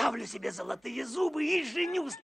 Поставлю себе золотые зубы и женюсь.